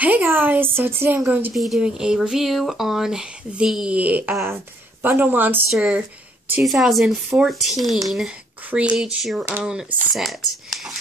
Hey guys, so today I'm going to be doing a review on the uh, Bundle Monster 2014 Create Your Own set.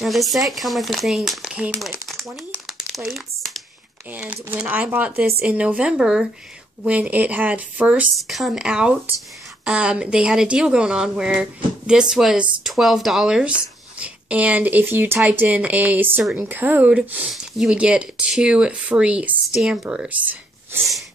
Now this set come with a thing came with 20 plates, and when I bought this in November, when it had first come out, um, they had a deal going on where this was $12 and if you typed in a certain code, you would get two free stampers.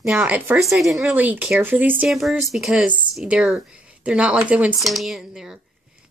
Now, at first, I didn't really care for these stampers because they're they're not like the Winstonian. They're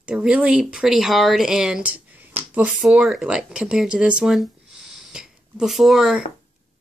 they're really pretty hard, and before like compared to this one, before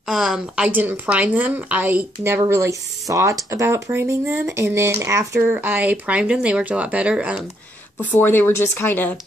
um, I didn't prime them. I never really thought about priming them, and then after I primed them, they worked a lot better. Um, before they were just kind of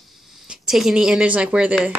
taking the image like where the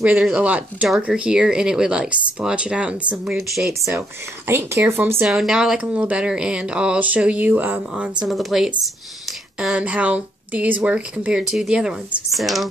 where there's a lot darker here and it would like splotch it out in some weird shape. So I didn't care for them so now I like them a little better and I'll show you um, on some of the plates um, how these work compared to the other ones. So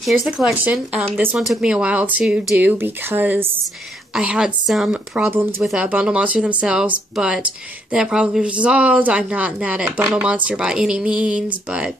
here's the collection. Um, this one took me a while to do because I had some problems with uh, Bundle Monster themselves, but that problem was resolved. I'm not mad at Bundle Monster by any means, but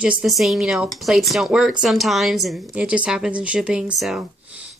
just the same, you know, plates don't work sometimes, and it just happens in shipping, so,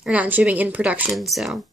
or not in shipping, in production, so.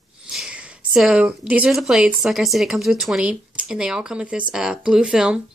So, these are the plates. Like I said, it comes with 20, and they all come with this uh, blue film,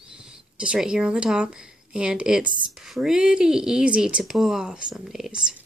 just right here on the top, and it's pretty easy to pull off some days.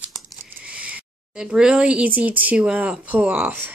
It's really easy to uh, pull off.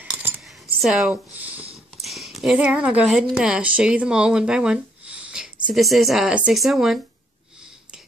So, here they are, and I'll go ahead and uh, show you them all one by one. So this is uh, a 601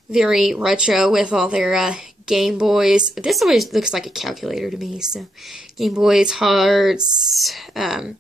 very retro with all their uh, Game Boys. This always looks like a calculator to me. So, Game Boys, hearts, um,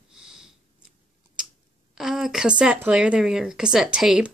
a cassette player. There we go, cassette tape,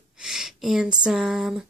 and some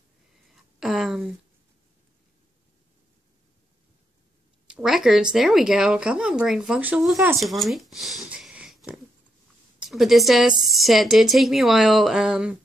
um, records. There we go. Come on, brain, function a little faster for me. But this does set did take me a while. Um,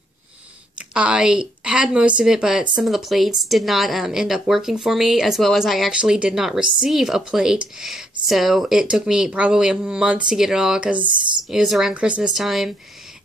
I had most of it, but some of the plates did not um, end up working for me, as well as I actually did not receive a plate. So it took me probably a month to get it all because it was around Christmas time,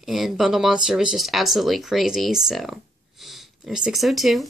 and Bundle Monster was just absolutely crazy. So there's 602.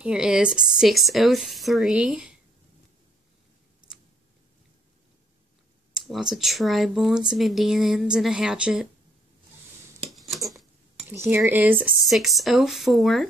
Here is 603. Lots of tribal and some Indians and a hatchet. And here is 604.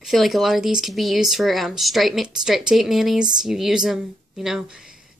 I feel like a lot of these could be used for um, stripe, stripe tape manis. You use them, you know.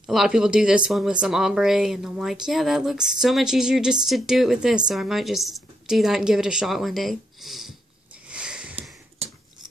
A lot of people do this one with some ombre, and I'm like, yeah, that looks so much easier just to do it with this, so I might just do that and give it a shot one day.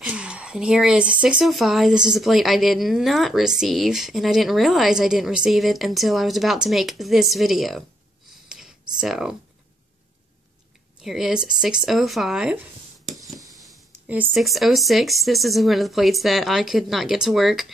And here is 605. This is a plate I did not receive, and I didn't realize I didn't receive it until I was about to make this video. So, here is 605. Here's 606. This is one of the plates that I could not get to work.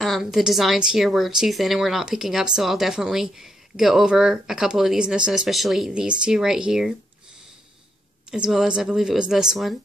Um, the designs here were too thin and we're not picking up, so I'll definitely go over a couple of these in this one, especially these two right here. As well as I believe it was this one.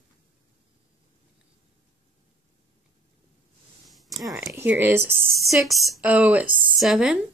Alright, here is 607.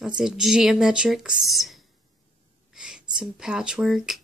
Lots of geometrics, some patchwork.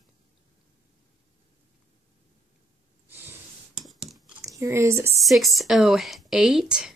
Here is 608.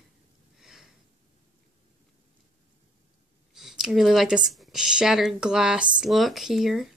I really like this shattered glass look here.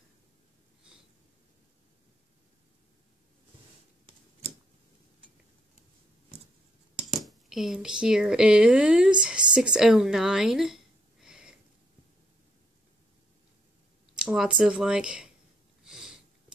And here is 609. Lots of like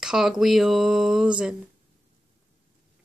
cogwheels and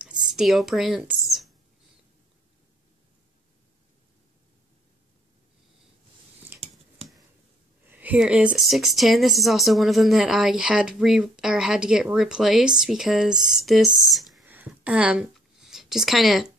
steel prints. Here is 610. This is also one of them that I had re or had to get replaced because this um, just kind of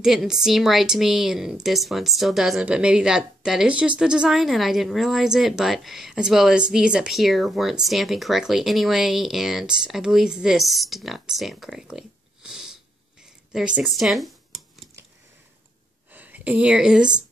didn't seem right to me and this one still doesn't but maybe that that is just the design and I didn't realize it but as well as these up here weren't stamping correctly anyway and I believe this did not stamp correctly They're 610. And here is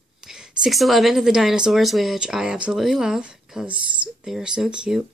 611 of the dinosaurs, which I absolutely love because they're so cute.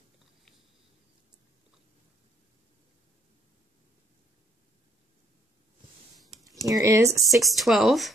Here is 612.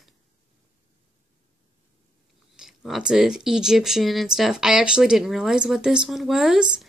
Lots of Egyptian and stuff. I actually didn't realize what this one was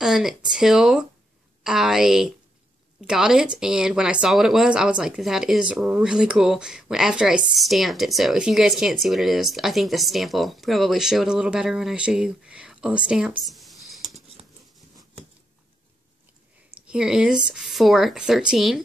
until I got it and when I saw what it was, I was like, that is really cool when after I stamped it. So if you guys can't see what it is, I think the stamp will probably show it a little better when I show you all the stamps. Here is 413.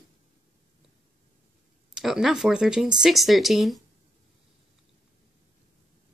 Oh, not 413, 613.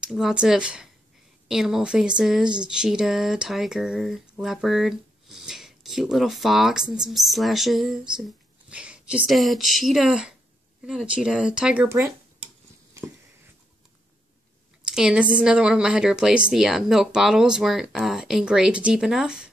Lots of animal faces, cheetah, tiger, leopard, cute little fox and some slashes, and just a cheetah, not a cheetah, a tiger print. And this is another one of them I had to replace. The uh, milk bottles weren't uh, engraved deep enough.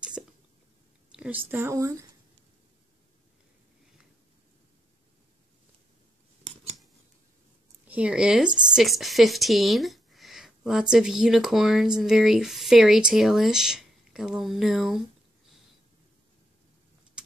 So, there's that one. Here is 615. Lots of unicorns and very fairy tale-ish. Got a little gnome.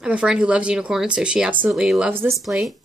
I have a friend who loves unicorns, so she absolutely loves this plate.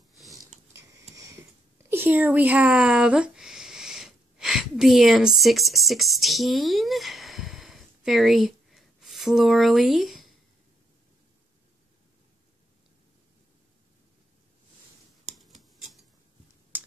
Here we have BM616. Very florally.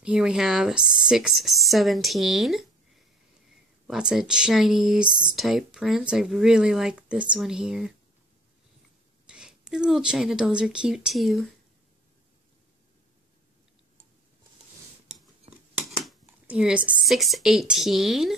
Here we have 617. Lots of Chinese type prints. I really like this one here. The little China dolls are cute too. Here is 618.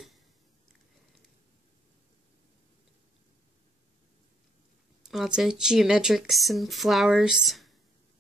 Lots of geometrics and flowers.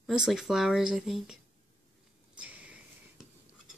Mostly flowers, I think.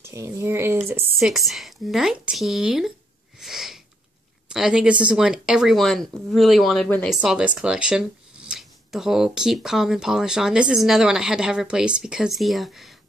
Okay, and here is 619. I think this is the one everyone really wanted when they saw this collection. The whole keep calm and polish on. This is another one I had to have replaced because the uh,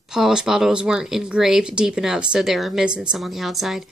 polish bottles weren't engraved deep enough, so they were missing some on the outside.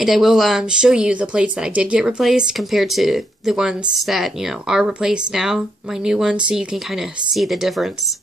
And I will um, show you the plates that I did get replaced compared to the ones that, you know, are replaced now, my new ones, so you can kind of see the difference.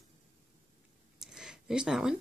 There's that one.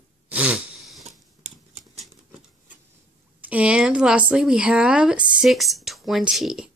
And lastly, we have 620.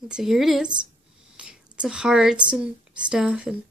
And so here it is. Lots of hearts and stuff. And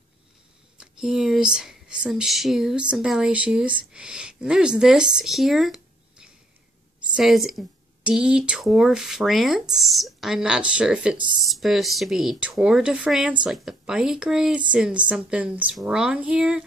here's some shoes, some ballet shoes. And there's this here. It says Tour France. I'm not sure if it's supposed to be Tour de France, like the bike race, and something's wrong here.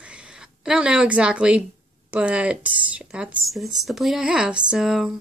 I don't know exactly, but that's that's the plate I have, so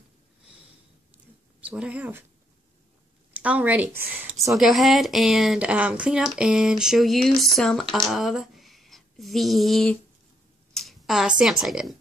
that's what I have. Alrighty, so I'll go ahead and um, clean up and show you some of the uh, stamps I did.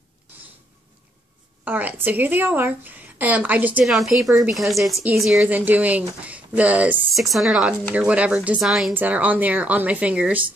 Alright, so here they all are. Um, I just did it on paper because it's easier than doing the 600 odd or whatever designs that are on there on my fingers.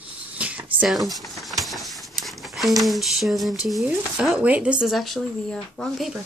So, and show them to you. Oh, wait, this is actually the uh, wrong paper. I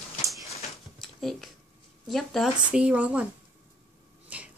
think. Yep, that's the wrong one.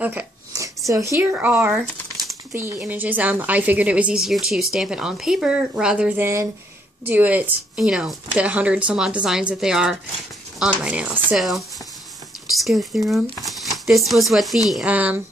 Okay, so here are the images. Um, I figured it was easier to stamp it on paper rather than do it, you know, the hundred some odd designs that they are on my nail. So, just go through them. This was what the, um,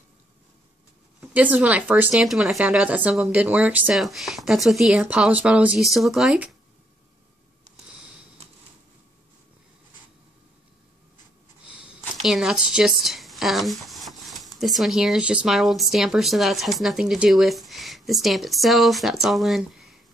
this is when I first stamped and when I found out that some of them didn't work. So that's what the uh, polish bottles used to look like. And that's just, um, this one here is just my old stamper, so that has nothing to do with the stamp itself. That's all in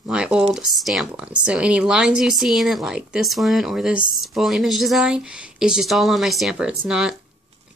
my old stamp one. So any lines you see in it, like this one or this full image design, is just all on my stamper. It's not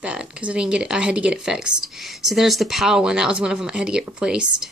bad because I didn't get it. I had to get it fixed. So there's the POW one. That was one of them I had to get replaced.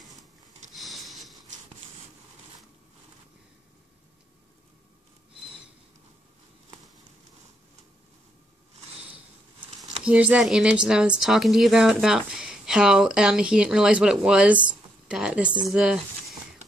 Here's that image that I was talking to you about, about how um, if you didn't realize what it was, that this is the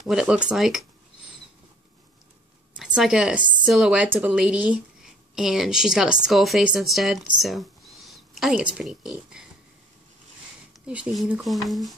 what it looks like. It's like a silhouette of a lady, and she's got a skull face instead, so I think it's pretty neat. There's the unicorn.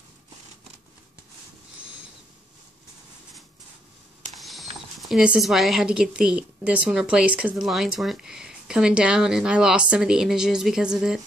And this is why I had to get the this one replaced because the lines weren't coming down and I lost some of the images because of it.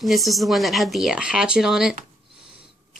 And this is the one that had the uh, hatchet on it.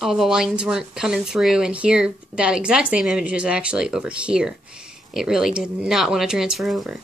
All the lines weren't coming through and here that exact same image is actually over here. It really did not want to transfer over.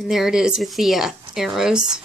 And there it is with the uh, arrows.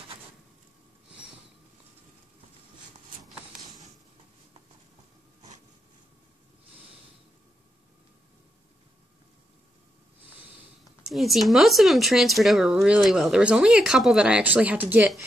You can see most of them transferred over really well. There was only a couple that I actually had to get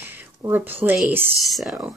replaced, so.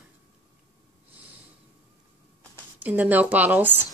In the milk bottles,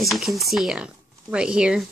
as you can see uh, right here,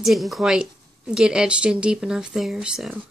didn't quite get etched in deep enough there, so.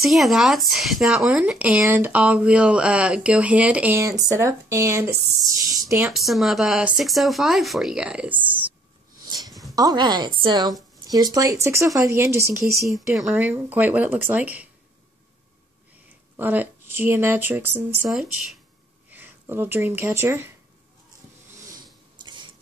So yeah, that's that one, and I will uh, go ahead and set up and stamp some of uh, 605 for you guys. Alright, so here's plate 605 again, just in case you didn't remember quite what it looks like. A lot of geometrics and such. Little dream catcher.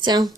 So,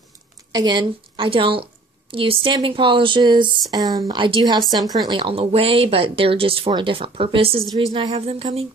again, I don't use stamping polishes. Um, I do have some currently on the way, but they're just for a different purpose is the reason I have them coming.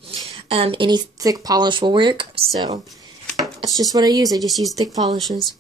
Um, any thick polish will work, so that's just what I use. I just use thick polishes.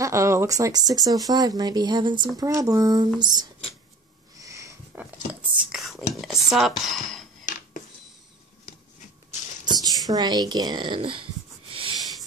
Uh-oh, looks like 605 might be having some problems. let's clean this up. Try again.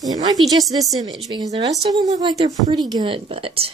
It might be just this image because the rest of them look like they're pretty good, but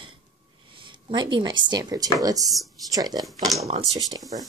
might be my stamper too. Let's try the Bundle Monster stamper.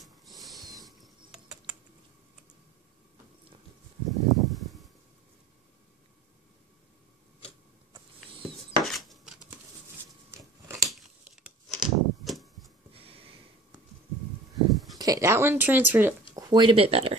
Okay, that one transferred quite a bit better.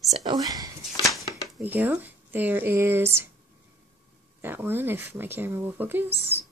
So, we go. There is that one if my camera will focus.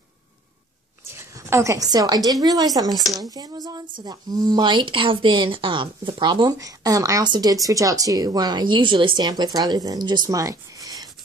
Okay, so I did realize that my ceiling fan was on, so that might have been um, the problem. Um, I also did switch out to one I usually stamp with rather than just my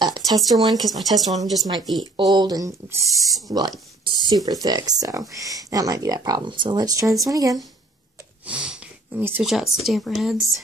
uh, tester one, because my tester one just might be old and like super thick, so that might be that problem. So let's try this one again. Let me switch out stamper heads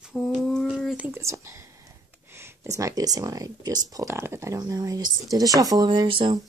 for, I think this one. This might be the same one I just pulled out of it. I don't know. I just did a shuffle over there, so.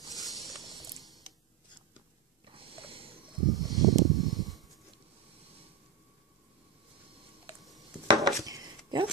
Go.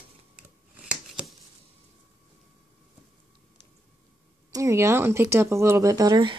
There we go. That one picked up a little bit better.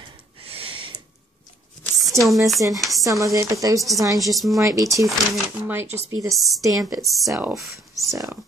Still missing some of it, but those designs just might be too thin, and it might just be the stamp itself. So.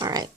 Alright.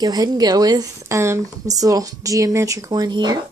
Go ahead and go with um, this little geometric one here.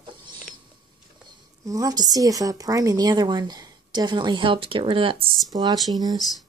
We'll have to see if uh, priming the other one definitely helped get rid of that splotchiness.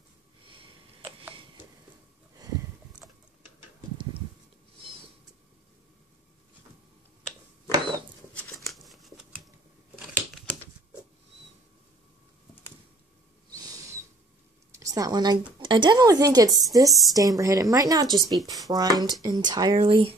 That one. I I definitely think it's this stamper head. It might not just be primed entirely.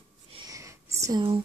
So.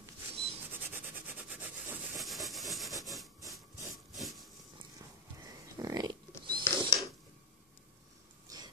Alright.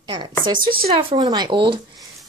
Alright, so I switched it out for one of my old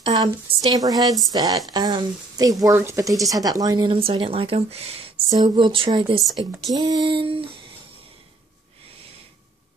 um, stamper heads that um, they worked, but they just had that line in them, so I didn't like them. So we'll try this again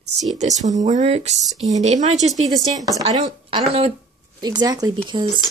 see if this one works. And it might just be the stamp. I don't, I don't know exactly because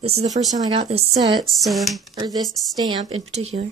this is the first time I got this set, so, or this stamp in particular.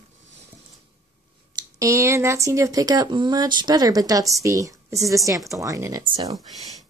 And that seemed to picked up much better, but that's the, this is the stamp with the line in it, so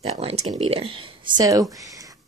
that line's going to be there. So,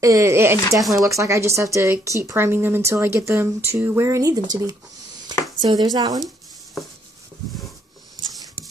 it, it definitely looks like I just have to keep priming them until I get them to where I need them to be. So there's that one.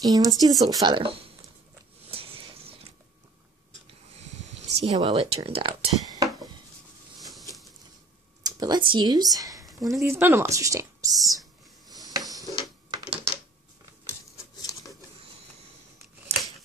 And let's do this little feather. See how well it turned out. But let's use one of these Bundle Monster stamps.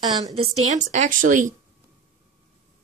Um, the stamps actually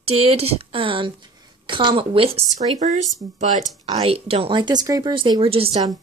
did um, come with scrapers, but I don't like the scrapers. They were just um,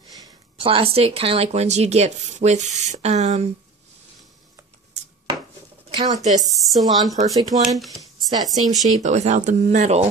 plastic, kind of like ones you'd get with, um, kind of like this Salon Perfect one. It's that same shape, but without the metal.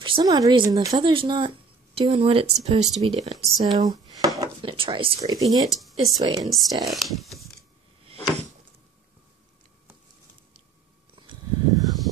For some odd reason, the feather's not doing what it's supposed to be doing, so I'm going to try scraping it this way instead.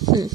Hmm.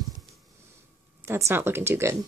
That's not looking too good.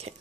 Okay.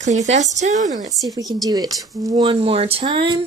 Clean with acetone, and let's see if we can do it one more time.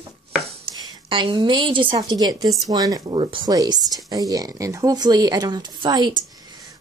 I may just have to get this one replaced again, and hopefully I don't have to fight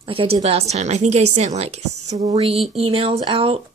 like I did last time. I think I sent like three emails out,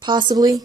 possibly,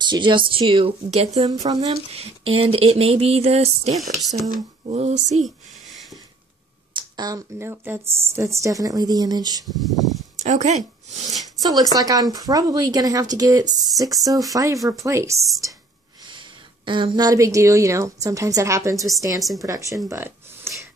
to just to get them from them, and it may be the stamper, so we'll see. Um, nope, that's that's definitely the image. Okay, so it looks like I'm probably gonna have to get 605 replaced. Um, not a big deal, you know. Sometimes that happens with stamps in production, but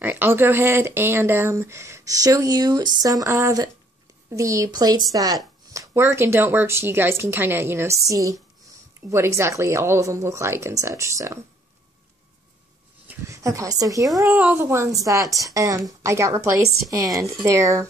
all right, I'll go ahead and um, show you some of the plates that work and don't work, so you guys can kind of you know see what exactly all of them look like and such. So. Okay, so here are all the ones that um, I got replaced, and they're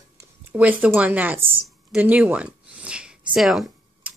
with the one that's the new one. So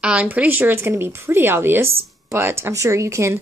I'm pretty sure it's going to be pretty obvious, but I'm sure you can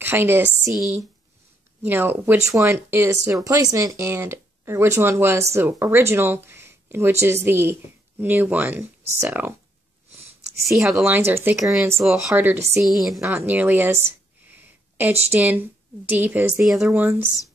kind of see, you know, which one is the replacement and or which one was the original and which is the new one. So see how the lines are thicker and it's a little harder to see and not nearly as etched in deep as the other ones.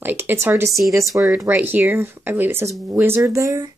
Like, it's hard to see this word right here. I believe it says wizard there.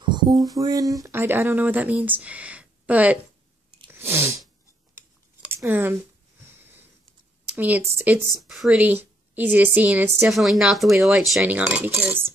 Hooverin. I, I don't know what that means. But, um, I mean, it's, it's pretty easy to see, and it's definitely not the way the light's shining on it, because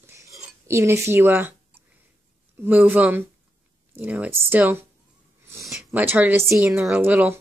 even if you, uh, move them, you know, it's still much harder to see, and they're a little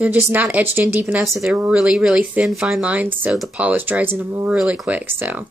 they're just not etched in deep enough, so they're really, really thin, fine lines, so the polish dries in them really quick, so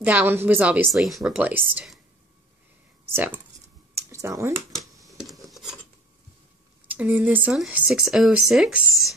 that one was obviously replaced. So, there's that one. And then this one, 606.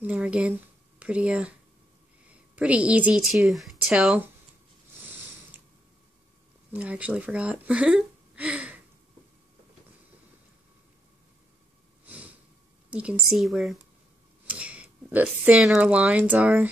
And there again, pretty, uh, pretty easy to tell. I actually forgot. you can see where the thinner lines are.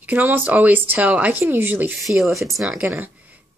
You can almost always tell. I can usually feel if it's not to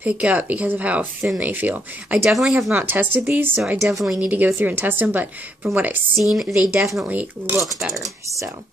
pick up because of how thin they feel. I definitely have not tested these, so I definitely need to go through and test them, but from what I've seen, they definitely look better. So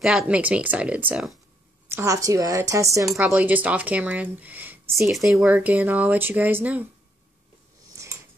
that makes me excited. So I'll have to uh, test them probably just off camera and see if they work, and I'll let you guys know.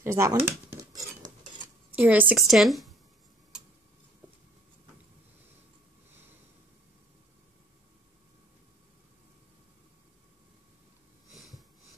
There's that one. Here is 610.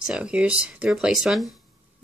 So here's the replaced one,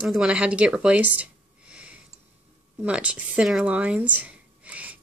or the one I had to get replaced. Much thinner lines.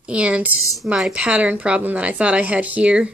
And my pattern problem that I thought I had here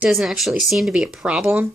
doesn't actually seem to be a problem.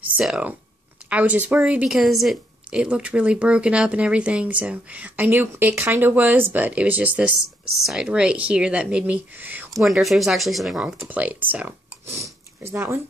So I was just worried because it it looked really broken up and everything. So I knew it kind of was, but it was just this side right here that made me wonder if there was actually something wrong with the plate. So there's that one.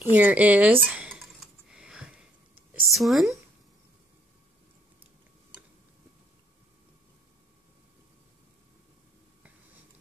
Here is this one.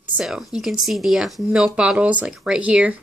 So you can see the uh, milk bottles like right here.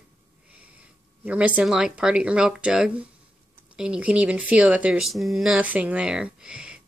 You're missing like part of your milk jug. And you can even feel that there's nothing there.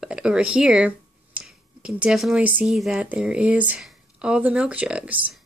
But over here, you can definitely see that there is all the milk jugs.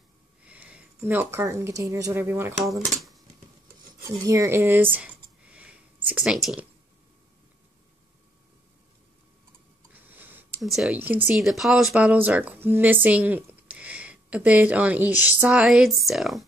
Milk carton containers, whatever you want to call them. And here is 619. And so you can see the polish bottles are missing a bit on each side, so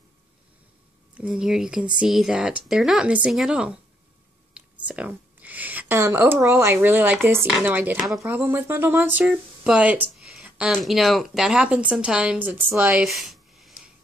and here you can see that they're not missing at all. So, um, overall, I really like this, even though I did have a problem with Bundle Monster. But, um, you know, that happens sometimes. It's life.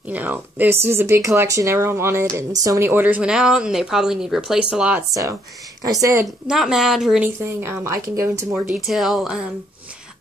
You know, this was a big collection everyone wanted, and so many orders went out, and they probably need replaced a lot. So, like I said, not mad or anything. Um, I can go into more detail um,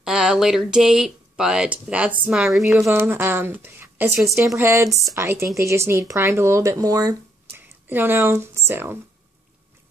a later date, but that's my review of them. Um, as for the stamper heads, I think they just need primed a little bit more. I don't know, so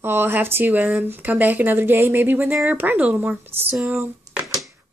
I'll have to um, come back another day, maybe when they're primed a little more. So,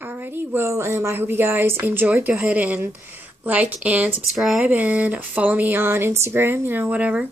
alrighty, well, um, I hope you guys enjoyed. Go ahead and like and subscribe and follow me on Instagram, you know, whatever.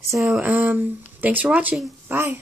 So, um, thanks for watching. Bye.